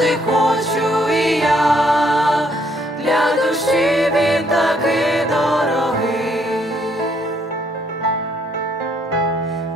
Ти хочу і я, для душі він такий дорогий.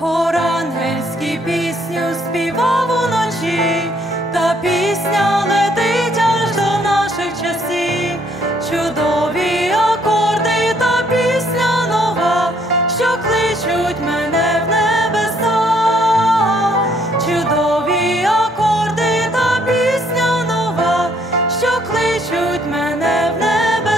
Хор ангельський пісню співав уночі та пісня.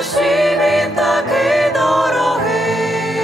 душі він такий дорогий.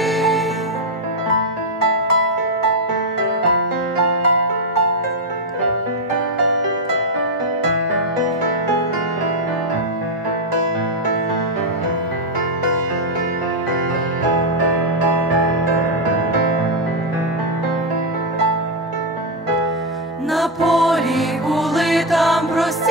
На полі були там прості.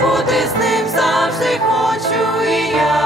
бути з ним завжди хочу і я.